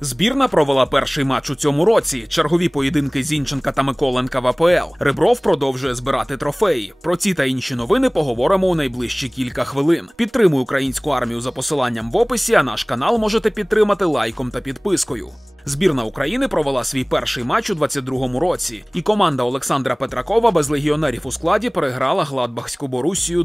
Збірна провела перший матч у цьому році. Чергові поєдинки Зінченка та Миколенка в АПЛ. Ребров продовжує збирати трофеї. Про ці та інші новини поговоримо у найближчі кілька хвилин. Підтримуй українську армію за посиланням в описі. А наш канал можете підтримати лайком та підпискою. Збірна України провела свій перший матч у 22-му році, і команда Олександра Петракова без легіонерів у складі переграла Гладбахську Борусію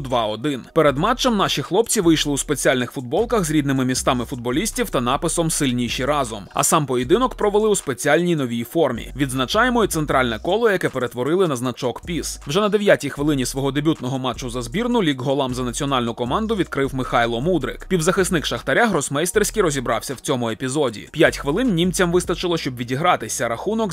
2-1. Перед матчем наші хлопці вийшли у спеціальних футболках з рідними містами футболістів та написом Сильніші разом. А сам поєдинок провели у спеціальній новій формі. Відзначаємо і центральне коло, яке перетворили на значок ПІС. Вже на 9-й хвилині свого дебютного матчу за збірну лік голам за національну команду відкрив Михайло Мудрик. Півзахисник Шахтаря гросмейстерський розібрався в цьому епізоді. П'ять хвилин німцям вистачило, щоб відігратися. Рахунок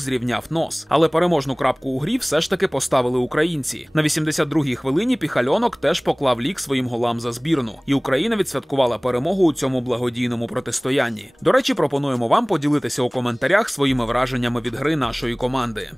зрівняв нос. Але переможну крапку у грі все ж таки поставили українці. На 82-й хвилині Піхальонок теж поклав лік своїм голам за збірну, і Україна відсвяткувала перемогу у цьому благодійному протистоянні. До речі, пропонуємо вам поділитися у коментарях своїми враженнями від гри нашої команди.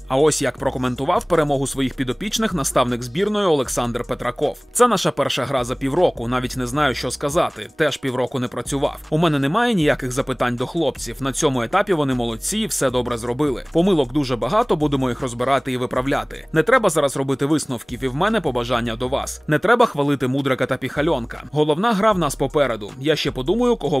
А ось як прокоментував перемогу своїх підопічних наставник збірної Олександр Петраков. Це наша перша гра за півроку. Навіть не знаю, що сказати. Теж півроку не працював. У мене немає ніяких запитань до хлопців. На цьому етапі вони молодці і все добре зробили. Помилок дуже багато, будемо їх розбирати і виправляти. Не треба зараз робити висновків, і в мене побажання до вас. Не треба хвалити мудрика та піхальонка. Головна гра в нас попереду. Я ще подумаю, кого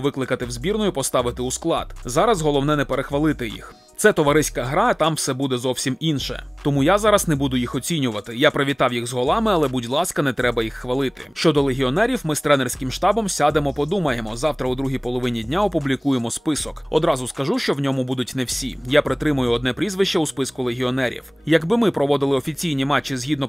викликати в збірну і поставити у склад. Зараз головне не перехвалити їх. Це товариська гра, там все буде зовсім інше. Тому я зараз не буду їх оцінювати. Я привітав їх з голами, але будь ласка, не треба їх хвалити. Щодо легіонерів, ми з тренерським штабом сядемо, подумаємо. Завтра у другій половині дня опублікуємо список. Одразу скажу, що в ньому будуть не всі. Я притримую одне прізвище у списку легіонерів. Якби ми проводили офіційні матчі згідно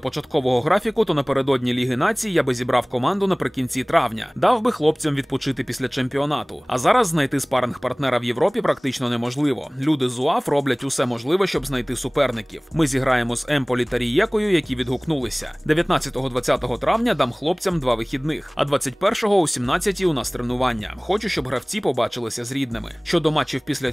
початкового графіку, то напередодні Ліги націй я би зібрав команду наприкінці травня, дав би хлопцям відпочити після чемпіонату. А зараз знайти спаринг партнера в Європі практично неможливо. Люди з УАФ роблять усе можливе, щоб знайти суперників. Ми зіграємо з Емполі та Рієкою, які відгукнулися. 19-20 травня дам хлопцям два вихідних, а 21-го у 17-ті у нас тренування. Хочу, щоб гравці побачилися з рідними. Щодо матчів після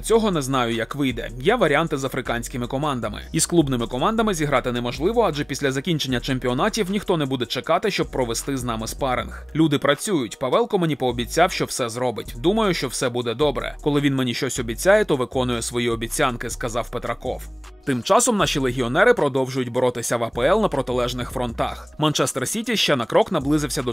цього не знаю, як вийде. Є варіанти з африканськими командами. Із клубними командами зіграти неможливо, адже після закінчення чемпіонатів ніхто не буде чекати, щоб провести з нами спаринг. Люди працюють. Павелко мені пообіцяв, що все зробить. Думаю, що все буде добре. Коли він мені щось обіцяє, то виконує свої обіцянки, сказав Петраков. Тим часом наші легіонери продовжують боротися в АПЛ на протилежних фронтах. Манчестер Сіті ще на крок наблизився до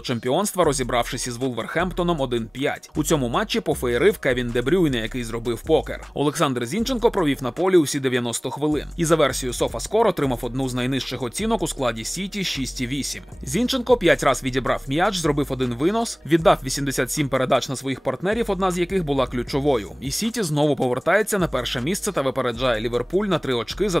чемпіонства, розібравшись із Вулвергемптоном 1-5. У цьому матчі пофеєрив Кевін Де Брюйне, який зробив покер. Олександр Зінченко провів на полі усі 90 хвилин. І за версією SofaScore отримав одну з найнижчих оцінок у складі Сіті 6,8. Зінченко п'ять раз відібрав м'яч, зробив один винос, віддав 87 передач на своїх партнерів, одна з яких була ключовою. І Сіті знову повертається на перше місце та випереджає Ліверпуль на три очки за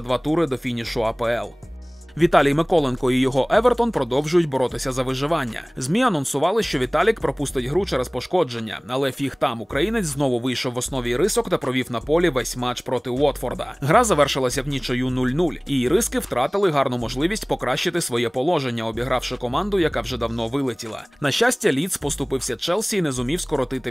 два тури до фінішу АПЛ. Віталій Миколенко і його Евертон продовжують боротися за виживання. Змі анонсували, що Віталік пропустить гру через пошкодження, але фіг там українець знову вийшов в основі рисок та провів на полі весь матч проти Уотфорда. Гра завершилася в нічою 0-0, і іриски втратили гарну можливість покращити своє положення, обігравши команду, яка вже давно вилетіла. На щастя, Ліц поступився Челсі і не зумів скоротити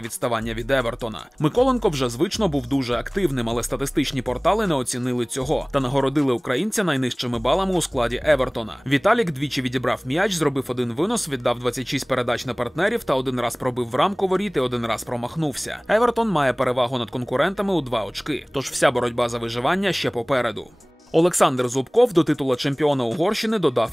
відставання від Евертона. Миколенко вже звично був дуже активним, але статистичні портали не оцінили цього та нагородили українця найнижчими балами у складі складі Евертона. Віталік двічі відібрав м'яч, зробив один винос, віддав 26 передач на партнерів та один раз пробив в рамку воріт і один раз промахнувся. Евертон має перевагу над конкурентами у два очки. Тож вся боротьба за виживання ще попереду. Олександр Зубков до титула чемпіона Угорщини додав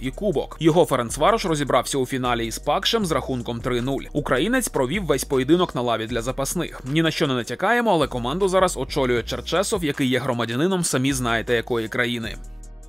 і кубок. Його Ференцварош розібрався у фіналі із Пакшем з рахунком 3-0. Українець провів весь поєдинок на лаві для запасних. Ні на що не натякаємо, але команду зараз очолює Черчесов, який є громадянином, самі знаєте якої країни.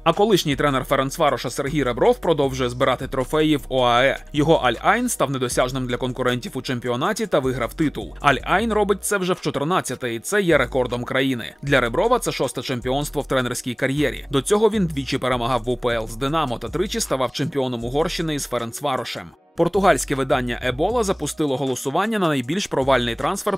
А колишній тренер Ференцвароша Сергій Ребров продовжує збирати трофеї в ОАЕ. Його Аль-Айн став недосяжним для конкурентів у чемпіонаті та виграв титул. Аль-Айн робить це вже в 14-те, і це є рекордом країни. Для Реброва це шосте чемпіонство в тренерській кар'єрі. До цього він двічі перемагав в УПЛ з Динамо та тричі ставав чемпіоном Угорщини із Ференцварошем. Португальське видання Ебола запустило голосування на найбільш провальний трансфер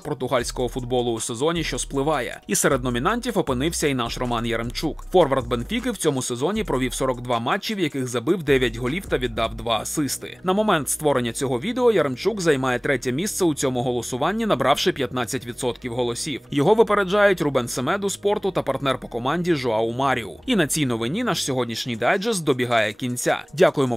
португальського футболу у сезоні, що спливає. І серед номінантів опинився і наш Роман Яремчук. Форвард Бенфіки в цьому сезоні провів 42 матчі, в яких забив 9 голів та віддав 2 асисти. На момент створення цього відео Яремчук займає третє місце у цьому голосуванні, набравши 15% голосів. Його випереджають Рубен Семеду спорту та партнер по команді Жоау Маріу. І на цій новині наш сьогоднішній дайджест добігає кінця. Дякуємо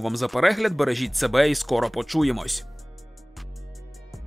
вам за перегляд. Бережіть себе і скоро почуємось.